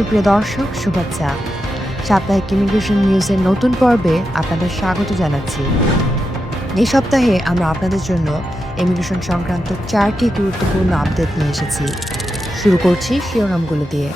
সুপ্রিয় দর্শক, শুভেচ্ছা। সাপ্তাহিক ইমিগ্রেশন নিউজের নতুন পর্বে আপনাদের স্বাগত জানাচ্ছি। এই সপ্তাহে আমরা আপনাদের জন্য ইমিগ্রেশন সংক্রান্ত চারটি গুরুত্বপূর্ণ আপডেট নিয়ে এসেছি। শুরু করছি শিরোনামগুলো দিয়ে।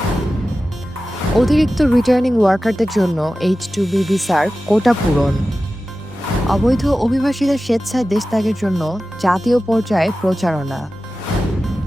অতিরিক্ত রিটার্নিং ওয়ার্কারদের জন্য এইচ টু বি ভিসার কোটা পূরণ। অবৈধ অভিবাসীদের স্বেচ্ছায় দেশ ত্যাগের জন্য জাতীয় পর্যায়ে প্রচারণা।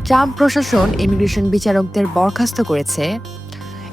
ট্রাম্প প্রশাসন ইমিগ্রেশন বিচারকদের বরখাস্ত করেছে।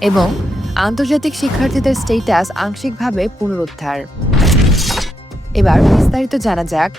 এবং আন্তর্জাতিক শিক্ষার্থীদের স্টেটাস আংশিকভাবে পুনরুদ্ধার। এবার বিস্তারিত জানা যাক।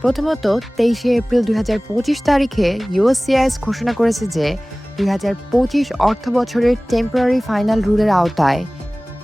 প্রথমত, তেইশে এপ্রিল দুই হাজার পঁচিশ তারিখে ইউএসসিআইএস ঘোষণা করেছে যে দুই হাজার পঁচিশ অর্থ বছরের টেম্পোরারি ফাইনাল রুলের আওতায়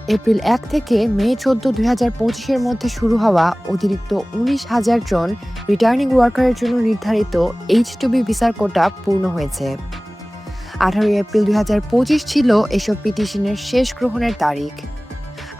এপ্রিল এক থেকে মে চোদ্দ দুই হাজার পঁচিশের মধ্যে শুরু হওয়া অতিরিক্ত উনিশ হাজার জন রিটার্নিং ওয়ার্কারের জন্য নির্ধারিত এইচ টু বি ভিসার কোটা পূর্ণ হয়েছে। আঠারোই এপ্রিল দুই হাজার পঁচিশ ছিল এসব পিটিশনের শেষ গ্রহণের তারিখ।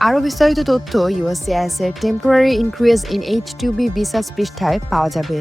আরও বিস্তারিত তথ্য ইউএসসিআইএস এর temporary increase in H two B visas পৃষ্ঠায় পাওয়া যাবে।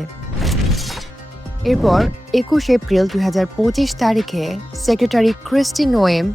এরপর একুশ এপ্রিল দুই হাজার পঁচিশ তারিখে সেক্রেটারি ক্রিস্টি নোয়েম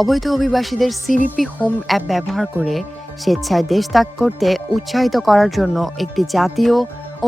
অবৈধ অভিবাসীদের সিরিপি হোম অ্যাপ ব্যবহার করে স্বেচ্ছায় দেশ ত্যাগ করতে উৎসাহিত করার জন্য একটি জাতীয়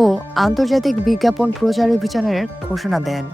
ও আন্তর্জাতিক বিজ্ঞাপন প্রচার অভিযানের ঘোষণা দেন।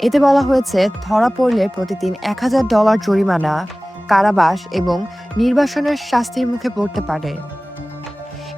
এতে বলা হয়েছে, ধরা পড়লে প্রতিদিন এক হাজার ডলার জরিমানা, কারাবাস এবং নির্বাসনের শাস্তির মুখে পড়তে পারে।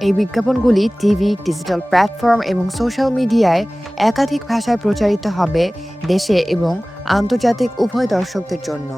এই বিজ্ঞাপনগুলি টিভি, ডিজিটাল প্ল্যাটফর্ম এবং সোশ্যাল মিডিয়ায় একাধিক ভাষায় প্রচারিত হবে দেশে এবং আন্তর্জাতিক উভয় দর্শকদের জন্য।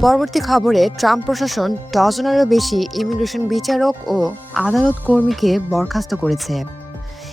পরবর্তী খবরে, ট্রাম্প প্রশাসন ডজনেরও বেশি ইমিগ্রেশন বিচারক ও আদালত কর্মীকে বরখাস্ত করেছে।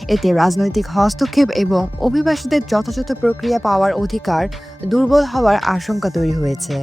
এতে রাজনৈতিক হস্তক্ষেপ এবং অভিবাসীদের যথাযথ প্রক্রিয়া পাওয়ার অধিকার দুর্বল হওয়ার আশঙ্কা তৈরি হয়েছে।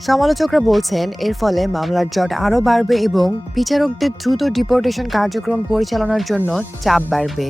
সমালোচকরা বলছেন, এর ফলে মামলার জট আরও বাড়বে এবং বিচারকদের দ্রুত ডিপোর্টেশন কার্যক্রম পরিচালনার জন্য চাপ বাড়বে।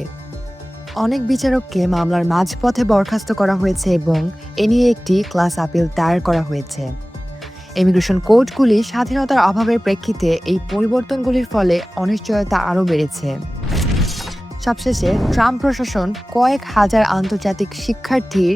অনেক বিচারককে মামলার মাঝপথে বরখাস্ত করা হয়েছে এবং এ নিয়ে একটি ক্লাস আপিল দায়ের করা হয়েছে। ইমিগ্রেশন কোর্টগুলি স্বাধীনতার অভাবের প্রেক্ষিতে এই পরিবর্তনগুলির ফলে অনিশ্চয়তা আরও বেড়েছে। সবশেষে ট্রাম্প প্রশাসন কয়েক হাজার আন্তর্জাতিক শিক্ষার্থীর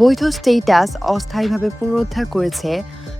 বৈধ স্টেটাস অস্থায়ীভাবে পুনরুদ্ধার করেছে।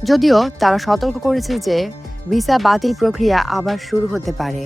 যদিও তারা সতর্ক করেছে যে ভিসা বাতিল প্রক্রিয়া আবার শুরু হতে পারে।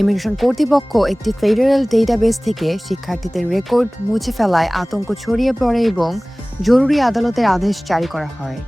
ইমিগ্রেশন কর্তৃপক্ষ একটি ফেডারেল ডেটাবেস থেকে শিক্ষার্থীদের রেকর্ড মুছে ফেলায় আতঙ্ক ছড়িয়ে পড়ে এবং জরুরি আদালতের আদেশ জারি করা হয়।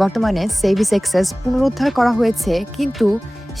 বর্তমানে সেভিস এক্সেস পুনরুদ্ধার করা হয়েছে, কিন্তু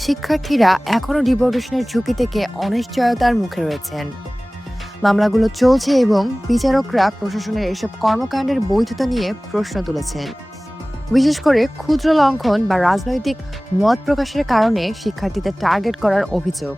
শিক্ষার্থীরা এখনও ডিপোর্টেশনের ঝুঁকি থেকে অনিশ্চয়তার মুখে রয়েছেন। মামলাগুলো চলছে এবং বিচারকরা প্রশাসনের এসব কর্মকাণ্ডের বৈধতা নিয়ে প্রশ্ন তুলেছেন। বিশেষ করে ক্ষুদ্র লঙ্ঘন বা রাজনৈতিক মত প্রকাশের কারণে শিক্ষার্থীদের টার্গেট করার অভিযোগ।